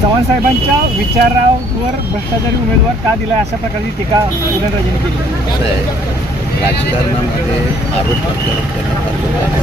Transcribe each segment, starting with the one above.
चव्हाण साहेबांच्या विचारावर भ्रष्टाचारी उमेदवार का दिला अशा प्रकारची टीका उदयनराजेंनी केली. आहे. राजकारणामध्ये आरोप प्रत्यारोप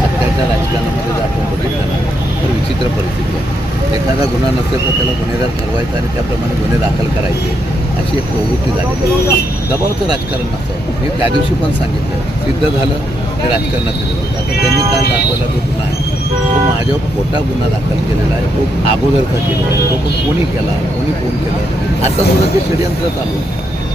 सत्याच्या राजकारणामध्ये जर आपण बघितलं ना तर विचित्र परिस्थिती आहे. एखादा गुन्हा नसेल तर त्याला गुन्हेगार ठरवायचा आणि त्याप्रमाणे गुन्हे दाखल करायचे अशी एक प्रवृत्ती झाली दबावचं राजकारण नसतं. मी त्या दिवशी पण सांगितलं सिद्ध झालं ते राजकारणात आता त्यांनी काल दाखवला जो गुन्हा आहे तो माझ्यावर खोटा गुन्हा दाखल केलेला आहे. तो अगोदरचा केलेला आहे? तो पण कोणी केला? कोणी फोन केला? आता सुद्धा ते षडयंत्र चालू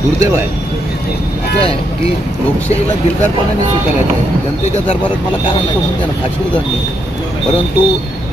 दुर्दैव आहे. असं आहे की लोकशाहीला दिलदारपणाने स्वीकारायचं आहे. जनतेच्या दरबारात मला काय म्हणतो होऊन ना फाशी उदाहरणी परंतु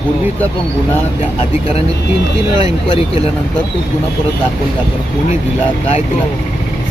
पूर्वीचा पण गुन्हा त्या अधिकाऱ्यांनी तीन तीन वेळा इन्क्वायरी केल्यानंतर तो गुन्हा परत दाखवून पण कोणी दिला? काय दिला?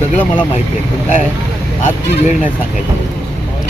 सगळं मला माहिती आहे. पण काय आजची वेळ नाही सांगायची.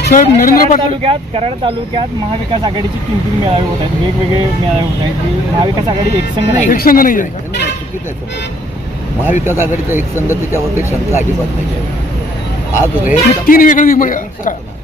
साहेब नरेंद्र पाटील तालुक्यात कराड तालुक्यात महाविकास आघाडीची तीन तीन मेळावे होत आहेत. वेगवेगळे मेळावे होत आहेत. की महाविकास आघाडी एकसंघ नाही एक संघ नाही आहे. चुकीचं आहे महाविकास आघाडीच्या एक संगतीच्यावरती शंका अजिबात नाही आहे. आज हे रयतचा तीन वेगळे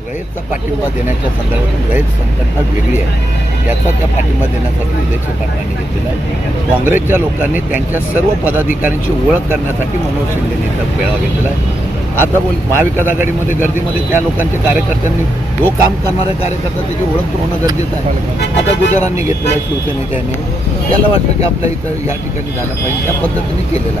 रयतचा पाठिंबा देण्याच्या संदर्भात रयत संघटना वेगळी आहे. त्याचा त्या पाठिंबा देण्यासाठी उदयचे पाटलांनी घेतलेला आहे. काँग्रेसच्या लोकांनी त्यांच्या सर्व पदाधिकाऱ्यांची ओळख करण्यासाठी मनोज शिंदेने इथं मेळावा घेतलेला आहे. आता बोल महाविकास आघाडीमध्ये गर्दीमध्ये त्या लोकांच्या कार्यकर्त्यांनी जो काम करणारा कार्यकर्ता त्याची ओळख होणं गरजेचं आहे. आता गुजरांनी घेतलेलं आहे शिवसेनेच्याने. त्याला वाटतं की आपल्या इथं या ठिकाणी झालं पाहिजे त्या पद्धतीने केलेलं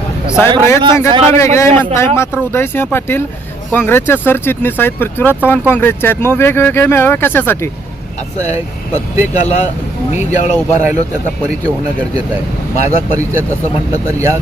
आहे. साहेब रयत संघटना साहेब, वेगळी आहे साहेब, म्हणताय मात्र उदयसिंह पाटील काँग्रेसचे सरचिटणीस आहेत पृथ्वीराज चव्हाण काँग्रेसचे आहेत. मग वेगवेगळे मेळावे कशासाठी? असं आहे प्रत्येकाला मी ज्यावेळेला उभा राहिलो त्याचा परिचय होणं गरजेचं आहे. माझा परिचय तसं म्हटलं तर या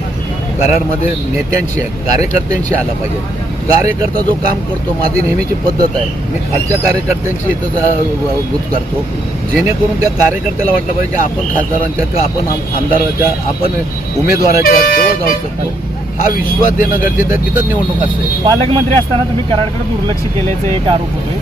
कराडमध्ये नेत्यांशी आहे कार्यकर्त्यांशी आला पाहिजे. कार्यकर्ता जो काम करतो माझी नेहमीची पद्धत आहे. मी खालच्या कार्यकर्त्यांशी इथं गुत करतो. जेणेकरून त्या कार्यकर्त्याला वाटलं पाहिजे की आपण खासदारांच्या किंवा आपण आम- आमदाराच्या आपण उमेदवाराच्या जवळ जाऊ शकतो. हा विश्वास देणं गरजेचं आहे. तिथंच निवडणूक असते. पालकमंत्री असताना तुम्ही कराडकडे दुर्लक्ष केल्याचे एक आरोप होतोय.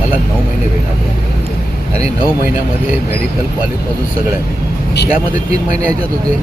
मला नऊ महिने भेटणार आणि नऊ महिन्यामध्ये मेडिकल कॉलेजपासून सगळं आहे. त्यामध्ये तीन महिने ह्याच्यात होते.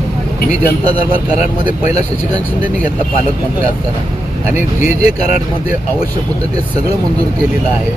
मी जनता दरबार कराडमध्ये पहिला शशिकांत शिंदेनी घेतला पालकमंत्री असताना. आणि जे जे कराडमध्ये आवश्यक होतं ते सगळं मंजूर केलेलं आहे.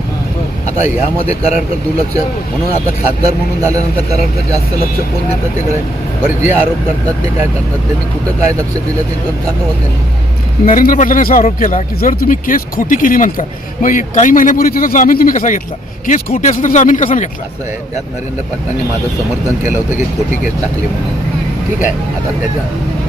आता यामध्ये कराडकर दुर्लक्ष म्हणून आता खासदार म्हणून झाल्यानंतर कराडकर जास्त लक्ष कोण देतं तिकडे? बरं जे आरोप करतात ते काय करतात? त्यांनी कुठं काय लक्ष दिलं ते पण सांगावं त्यांनी नरेंद्र पाटलांनी असा आरोप केला की जर तुम्ही केस खोटी केली म्हणता मग काही महिन्यापूर्वी त्याचा जामीन तुम्ही कसा घेतला? केस खोटी असेल तर जामीन कसा घेतला? असं आहे. त्यात नरेंद्र पाटलांनी माझं समर्थन केलं होतं की खोटी केस टाकली म्हणून. ठीक आहे. आता त्याच्या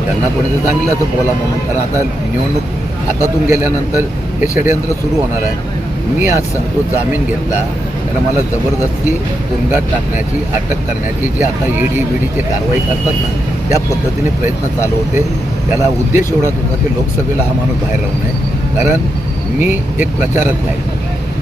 त्यांना कोणी तर सांगितलं असं बोला म्हणून. कारण आता निवडणूक हातातून गेल्यानंतर हे षडयंत्र सुरू होणार आहे. मी आज सांगतो जामीन घेतला तर मला जबरदस्ती तुरुंगात टाकण्याची अटक करण्याची जी आता ईडी बीडीचे कारवाई करतात ना त्या पद्धतीने प्रयत्न चालू होते. त्याला उद्देश एवढाच होता की लोकसभेला हा माणूस बाहेर राहू नये. कारण मी एक प्रचारक आहे.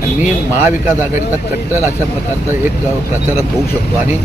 आणि मी महाविकास आघाडीचा कट्टर अशा प्रकारचा एक प्रचारक होऊ शकतो. आणि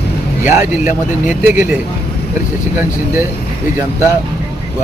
या जिल्ह्यामध्ये नेते गेले तर शशिकांत शिंदे ही जनता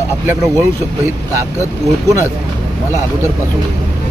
आपल्याकडे वळू शकतो. ही ताकद ओळखूनच मला अगोदरपासून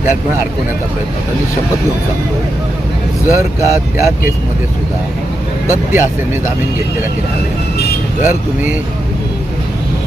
त्याप्रमाणे अडकवण्याचा प्रयत्न होता. मी शपथ घेऊन सांगतो जर का त्या केसमध्ये सुद्धा तथ्य असेल मी जामीन घेतलेल्या केल्यामध्ये जर तुम्ही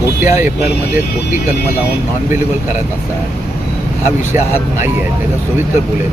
खोट्या एफ आय आरमध्ये खोटी कलमं लावून नॉन अवेलेबल करायचा असाल हा विषय आज नाही आहे त्याच्या सविस्तर बोलेल.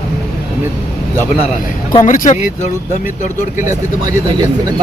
तुम्ही जबणारा नाही. काँग्रेसच्या मी जड मी तडजोड केली असते तर माझी झाली असते.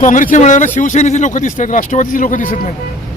काँग्रेसच्या मेळाव्याला शिवसेनेची लोक दिसत आहेत राष्ट्रवादीची लोक दिसत नाहीत.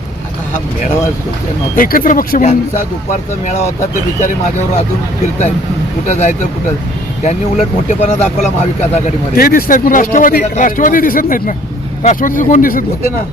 हा मेळावा नव्हता. एकत्र पक्ष म्हणून? त्यांचा दुपारचा मेळावा होता ते बिचारे माझ्यावर अजून फिरतायत. कुठं जायचं कुठं? त्यांनी उलट मोठेपणा दाखवला महाविकास आघाडीमध्ये. ते दिसत राष्ट्रवादी राष्ट्रवादी. दिसत नाहीत ना? राष्ट्रवादीचं कोण दिसत होते ना.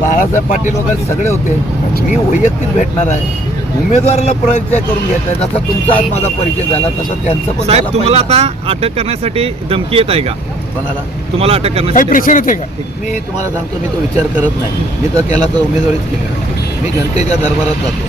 बाळासाहेब पाटील वगैरे सगळे होते. मी वैयक्तिक भेटणार आहे. उमेदवाराला परिचय करून घेत आहे जसा तुमचा आज माझा परिचय झाला तसा त्यांचा पण साहेब तुम्हाला. आता अटक करण्यासाठी धमकी येत आहे का? कोणाला? तुम्हाला अटक करण्यासाठी प्रेशर येते का? मी तुम्हाला सांगतो मी तो विचार करत नाही. मी तर त्याला तर उमेदवारीच केली. मी जनतेच्या दरबारात जातो.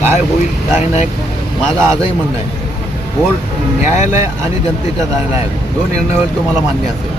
काय होईल काय नाही माझं आजही म्हणणं आहे. कोर्ट न्यायालय आणि जनतेच्या न्यायालय जो निर्णय होईल तो मला मान्य असेल.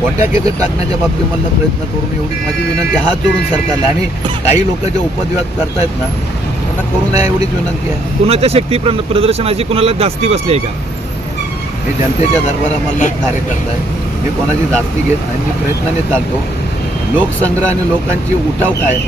खोट्या केसेस टाकण्याच्या बाबतीत मला प्रयत्न करून एवढी माझी विनंती हात जोडून सरकारला. आणि काही लोक जे उपद्व्याप करतायत ना त्यांना करू नये एवढीच विनंती आहे. कुणाच्या शक्ती प्र- प्रदर्शनाची कुणाला जास्ती बसली आहे का? मी जनतेच्या दरबारामधला कार्यकर्ता आहे मी कोणाची जास्ती घेत नाही. मी प्रयत्नाने चालतो. लोकसंग्रह आणि लोकांची उठाव काय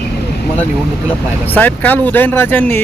मला निवडणुकीला पाहायला. साहेब काल उदयनराजेंनी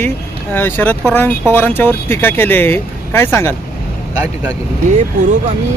शरद पवार पवारांच्यावर टीका केली आहे. काय सांगाल? काय टीका केली? हे पूर्वगामी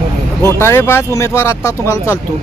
घोटाळे घोटाळेबाज उमेदवार आता तुम्हाला चालतो.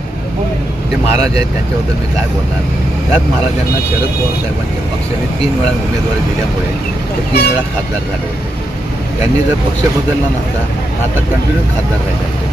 ते महाराज आहेत त्यांच्याबद्दल मी काय बोलणार त्याच महाराजांना शरद पवार साहेबांच्या पक्षाने तीन वेळा उमेदवारी दिल्यामुळे ते तीन वेळा खासदार झाले होते. त्यांनी जर पक्ष बदलला नसता तर आता कंटिन्यू खासदार राहिले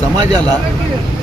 समाजाला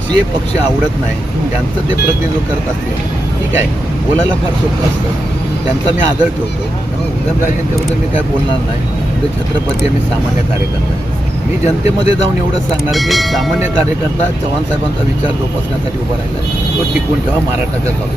जे पक्ष आवडत नाही त्यांचं ते प्रतिनिधित्व करत असतील ठीक आहे बोलायला फार सोपं असतं. त्यांचा मी आदर ठेवतो. त्यामुळे उदयनराजेंच्याबद्दल मी काय बोलणार नाही. ते छत्रपती आम्ही सामान्य कार्यकर्ता. आहे. मी जनतेमध्ये जाऊन एवढंच सांगणार की सामान्य कार्यकर्ता चव्हाण साहेबांचा विचार जोपासण्यासाठी उभा राहिला तो टिकून ठेवा महाराष्ट्राच्या चालू